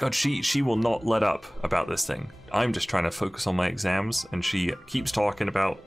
God, she she will not let up about this thing. I'm just trying to focus on my exams, and she keeps talking about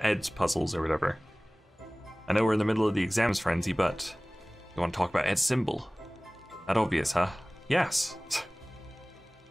Ed's puzzles or whatever. I know we're in the middle of the exams frenzy, but you want to talk about Ed's symbol? That obvious, huh? Yes.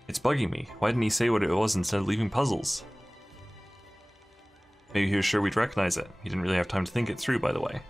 It's bugging me. Why didn't he say what it was instead of leaving puzzles? Maybe he was sure we'd recognize it. He didn't really have time to think it through, by the way.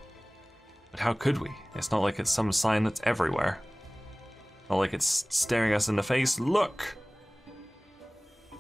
But how could we? It's not like it's some sign that's everywhere. Not like it's staring us in the face. Look!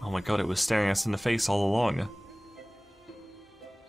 Oh my god, it was staring us in the face all along.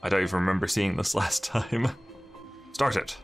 I don't even remember seeing this last time. Start it.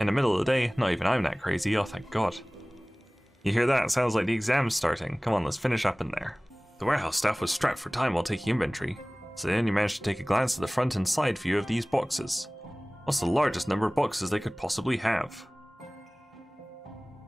In the middle of the day, not even I'm that crazy, oh thank god. You hear that? Sounds like the exam's starting. Come on, let's finish up in there. The warehouse staff was strapped for time while taking inventory, so they only managed to take a glance at the front and side view of these boxes. What's the largest number of boxes they could possibly have?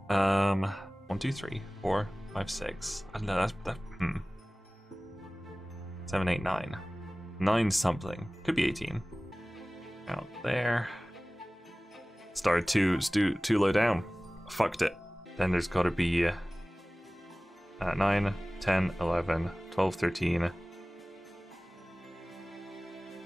Um, one, two, three, four, five, six. I don't know, that's, that, hmm. Seven, eight, nine. Nine something. Could be 18. Out there. Started too, too, too low down. Fucked it. Then there's got to be uh, uh, 9, 10, 11, 12, 13,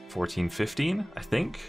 14, 15, I think.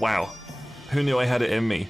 Wow. Who knew I had it in me?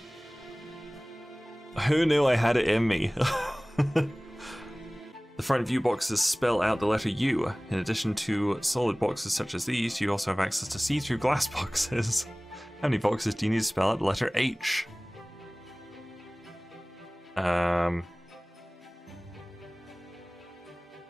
Who knew I had it in me? the front view boxes spell out the letter U. In addition to solid boxes such as these, you also have access to see-through glass boxes. How many boxes do you need to spell out the letter H? Um,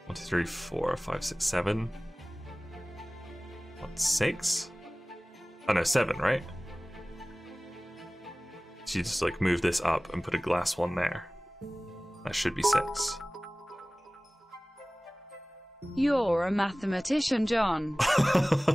one, two, three, four, five, six, seven. What, six? Oh no, seven, right? So you just like move this up and put a glass one there. That should be six. You're a mathematician, John.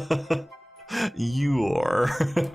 You're.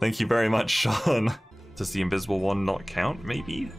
Thank you very much, Sean. Does the invisible one not count, maybe?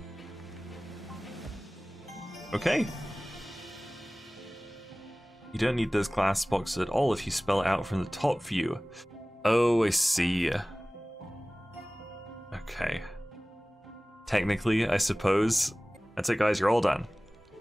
Okay. You don't need those glass boxes at all if you spell it out from the top view. Oh, I see. Okay. Technically, I suppose. That's it, guys, you're all done.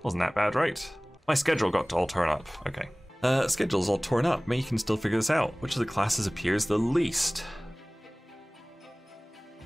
Wasn't that bad, right? My schedule got all torn up. Okay. Uh, schedule's all torn up, but you can still figure this out. Which of the classes appears the least?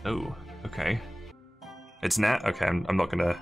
Oh, okay. It's Nat? Okay, I'm, I'm not gonna...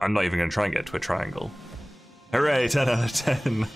I'm not even gonna try and get to a triangle. Hooray, 10 out of 10!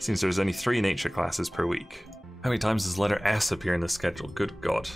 Seems there's only three nature classes per week. How many times does letter S appear in the schedule? Good god.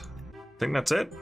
Think that's it?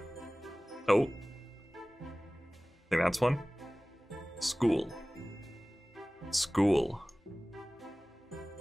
Oh. I Think that's one? School. School.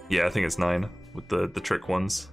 Yeah, I think it's nine with the, the trick ones.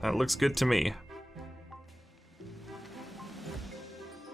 That looks good to me.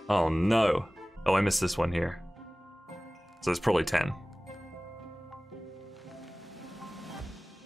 Oh no. Oh, I missed this one here. So it's probably 10.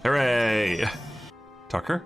Hooray! Tucker?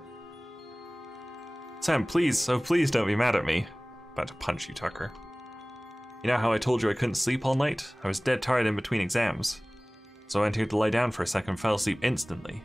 Sam, please, oh please don't be mad at me. About to punch you, Tucker. You know how I told you I couldn't sleep all night? I was dead tired in between exams. So I went here to lie down for a second and fell asleep instantly.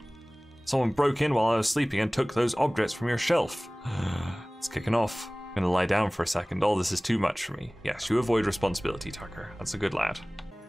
Someone broke in while I was sleeping and took those objects from your shelf. it's kicking off. I'm gonna lie down for a second. All this is too much for me. Yes, you avoid responsibility, Tucker. That's a good lad.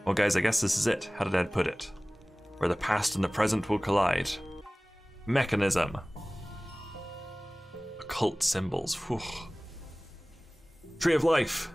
Well, guys, I guess this is it. How did Ed put it? Where the past and the present will collide. Mechanism. Occult symbols. Whew. Tree of Life.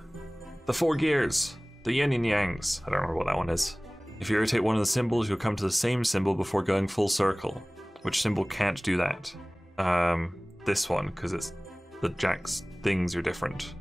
The Four Gears. The Yin and Yangs. I don't remember what that one is. If you irritate one of the symbols, you'll come to the same symbol before going full circle. Which symbol can't do that? Um, this one, because it's the Jack's things are different.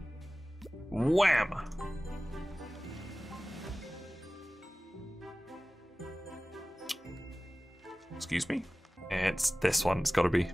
Wham! Excuse me? It's this one, it's gotta be.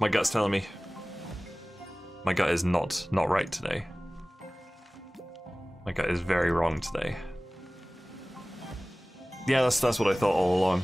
My gut's telling me. My gut is not not right today. My gut is very wrong today. Yeah, that's that's what I thought all along.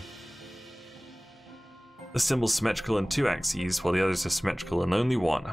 The symbol's symmetrical in two axes, while the others are symmetrical in only one.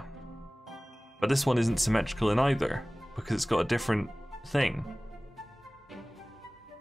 But this one isn't symmetrical in either, because it's got a different thing.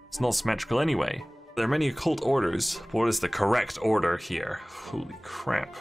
It's not symmetrical anyway. There are many occult orders, but what is the correct order here? Holy crap.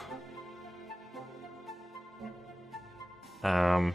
Um,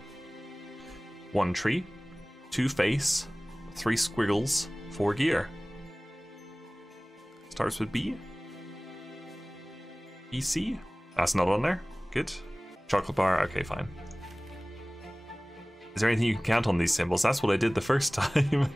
one tree, two face, three squiggles, four gear. Starts with B. BC? That's not on there. Good. Chocolate bar, okay, fine. Is there anything you can count on these symbols? That's what I did the first time.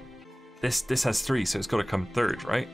this this has three, so it's got to come third, right?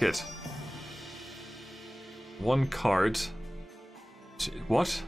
Good. One card. What?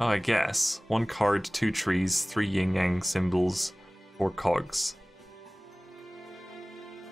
Oh, I guess. One card, two trees, three yin yang symbols, four cogs.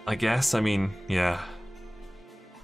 I guess, I mean, yeah.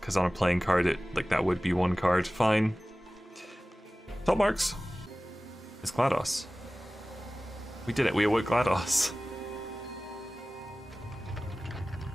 Because on a playing card, it like that would be one card. Fine. Top marks. It's GLaDOS. We did it. We awoke GLaDOS.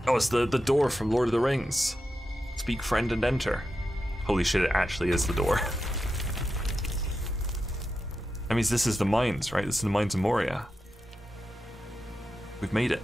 Oh, it's the, the door from Lord of the Rings. Speak friend and enter. Holy shit, it actually is the door. that means this is the mines, right? This is the mines of Moria. We've made it.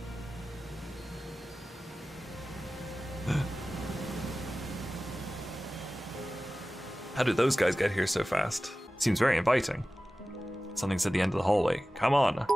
How did those guys get here so fast? Seems very inviting. Something's at the end of the hallway. Come on.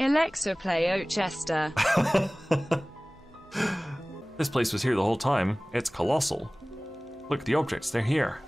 Alexa play Ochester. this place was here the whole time. It's colossal. Look, at the objects, they're here.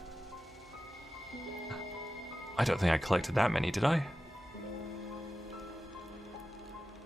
I don't think I collected that many, did I?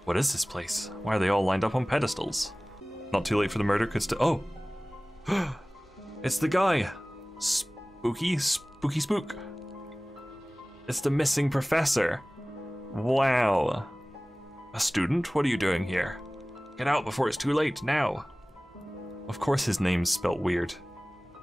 What is this place? Why are they all lined up on pedestals? Not too late for the murder, could still- Oh! it's the guy! Spooky, spooky spook. It's the missing professor. Wow. A student? What are you doing here? Get out before it's too late, now. Of course his name's spelt weird.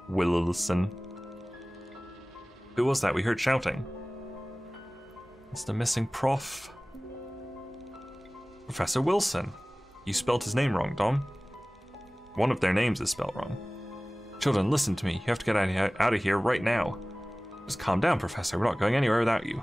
Wilson. Who was that? We heard shouting. It's the missing prof. Professor Wilson. You spelled his name wrong, Dom. One of their names is spelled wrong. Children, listen to me. You have to get out of here right now. Just calm down, Professor. We're not going anywhere without you.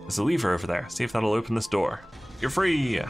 There's a lever over there. See if that'll open this door. You're free!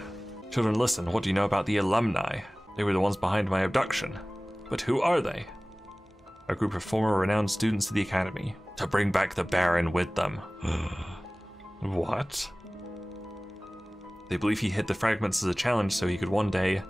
Children, listen. What do you know about the alumni? They were the ones behind my abduction. But who are they? A group of former renowned students of the Academy. To bring back the Baron with them. what? They believe he hid the fragments as a challenge so he could one day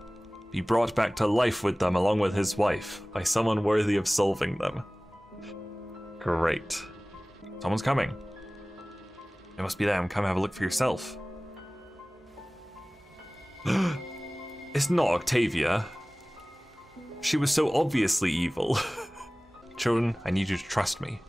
be brought back to life with them along with his wife by someone worthy of solving them. Great. Someone's coming. It must be them. Come have a look for yourself. it's not Octavia. She was so obviously evil. Children, I need you to trust me.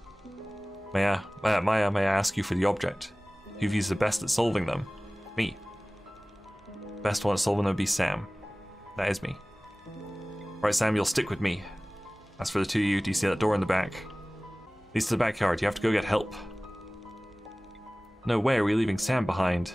May I, Maya, may I ask you for the object? Who views the best at solving them? Me. Best one at solving them would be Sam. That is me. Right, Sam, you'll stick with me. As for the two of you, do you see that door in the back? Leads to the backyard. You have to go get help. No way are we leaving Sam behind.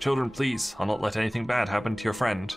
Children, please, I'll not let anything bad happen to your friend.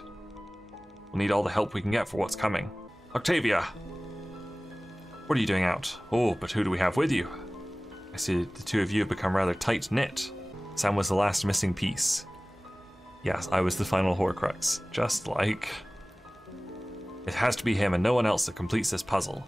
We'll need all the help we can get for what's coming. Octavia! What are you doing out? Oh, but who do we have with you? I see the two of you have become rather tight-knit. Sam was the last missing piece. Yes, I was the final Horcrux. Just like... It has to be him and no one else that completes this puzzle.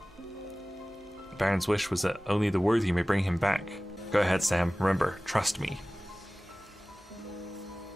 The Baron's wish was that only the worthy may bring him back. Go ahead, Sam. Remember, trust me.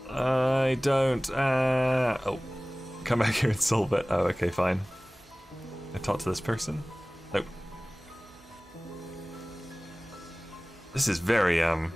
I don't... Uh... Oh. Come back here and solve it. Oh, okay, fine. I talk to this person? Nope. This is very, um...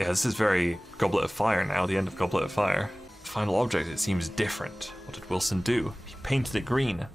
Yeah, this is very Goblet of Fire now, the end of Goblet of Fire. Final object, it seems different. What did Wilson do? He painted it green.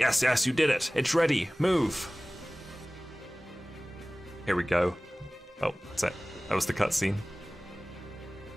Yes, yes, you did it! It's ready! Move! Here we go. Oh, that's it. That was the cutscene.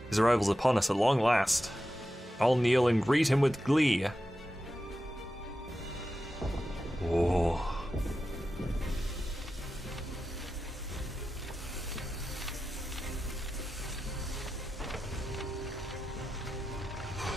His arrival's upon us at long last. I'll kneel and greet him with glee. Oh.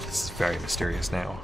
This is very mysterious now.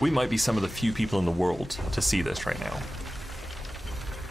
We might be some of the few people in the world to see this right now.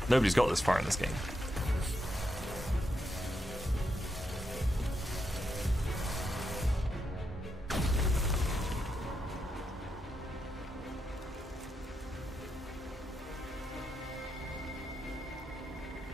Nobody's got this far in this game.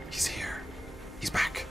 He's here. He's back.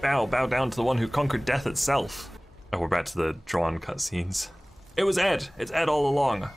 Bow, bow down to the one who conquered death itself. Oh, we're back to the drawn cutscenes. It was Ed. It's Ed all along.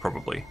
Probably.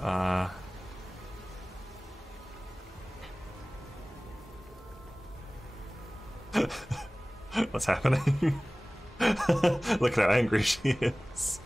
Uh. What's happening? Look at how angry she is.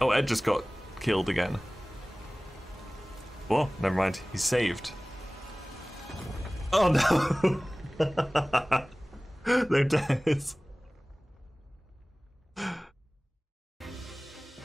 Oh, Ed just got killed again. Well, never mind. He's saved. Oh no! They're dead.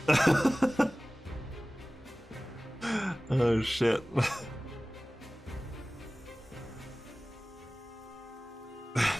oh shit.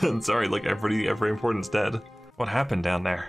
I'm sorry, like everybody, every important's dead. What happened down there?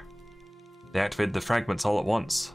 They activated the fragments all at once.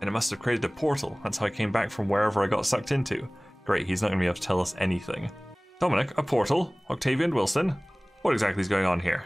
And it must have created a portal. That's how I came back from wherever I got sucked into. Great, he's not to be able to tell us anything. Dominic, a portal? Octavian Wilson? What exactly is going on here?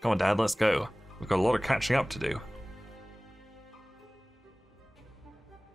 Come on, Dad, let's go. We've got a lot of catching up to do.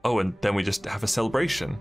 Oh, and then we just have a celebration.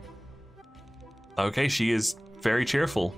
Okay, she is very cheerful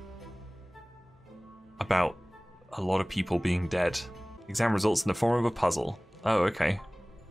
about a lot of people being dead. Exam results in the form of a puzzle. Oh, okay.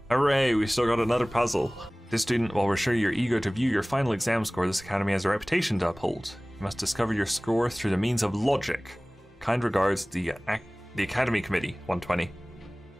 Hooray, we still got another puzzle. This student, while we're sure you're eager to view your final exam score, this academy has a reputation to uphold. Must discover your score through the means of logic. Kind regards, the, the Academy Committee, 120.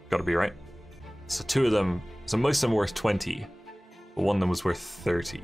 Gotta be right. So two of them, so most of them were worth 20, but one of them was worth 30.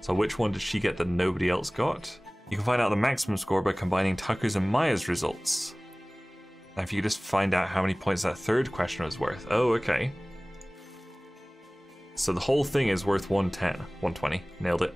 So which one did she get that nobody else got? You can find out the maximum score by combining Tucker's and Maya's results. Now if you just find out how many points that third question was worth. Oh, okay. So the whole thing is worth 110. 120. Nailed it.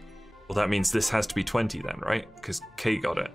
Well, that means this has to be 20 then, right? Because Kay got it.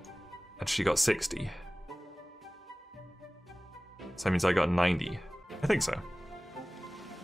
And she got 60. So that means I got 90. I think so.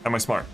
Am I smart?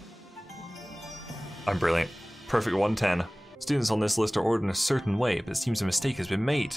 I'm brilliant. Perfect 110. Students on this list are ordered in a certain way, but it seems a mistake has been made.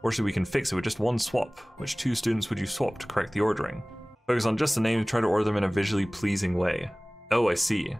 Fortunately, we can fix it with just one swap. Which two students would you swap to correct the ordering? Focus on just the name and try to order them in a visually pleasing way. Oh, I see. You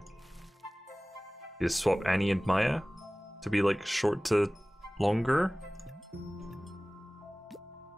just swap Annie and Maya to be like short to longer?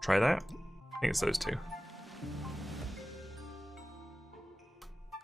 Try that? I think it's those two.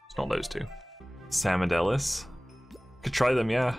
It's not those two. Sam and Ellis. Could try them, yeah.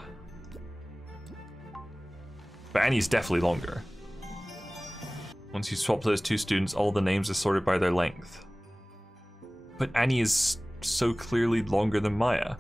But Annie's definitely longer. Once you swap those two students, all the names are sorted by their length. But Annie is so clearly longer than Maya.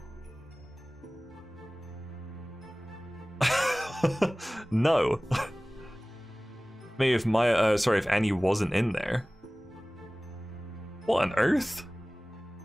no. Maybe if Maya, uh, sorry, if Annie wasn't in there. What on earth?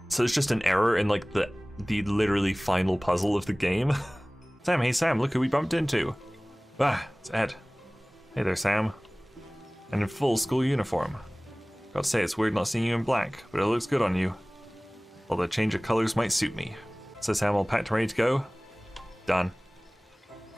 So it's just an error in like the the literally final puzzle of the game. Sam, hey Sam, look who we bumped into. Ah, it's Ed. Hey there, Sam. And in full school uniform. Gotta say, it's weird not seeing you in black, but it looks good on you. Although a change of colors might suit me. So Sam, all packed and ready to go? Done.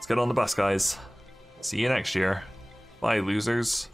Get on the bus, guys. See you next year. Bye, losers.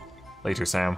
Later, Sam.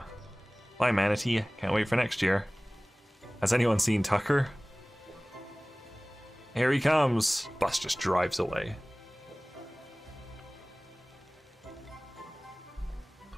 Bye, Manatee. Can't wait for next year. Has anyone seen Tucker? Here he comes. Bus just drives away.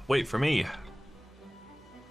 Wait for me.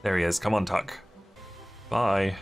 There he is. Come on, Tuck. Bye.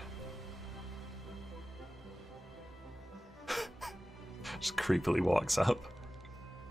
Just creepily walks up.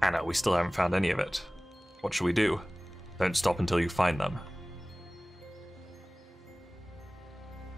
Anna, we still haven't found any of it. What should we do? Don't stop until you find them.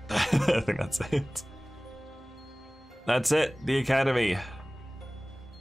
I think that's it. That's it, the Academy.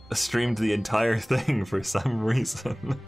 I streamed the entire thing for some reason.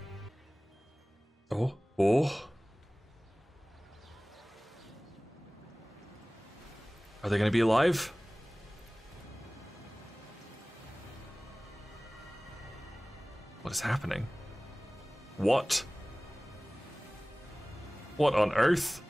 oh. Oh. Are they to be alive? What is happening? What? What on earth?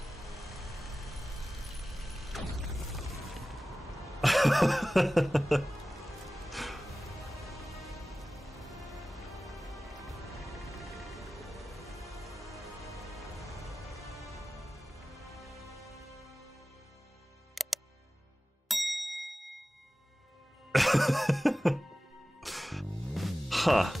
Huh.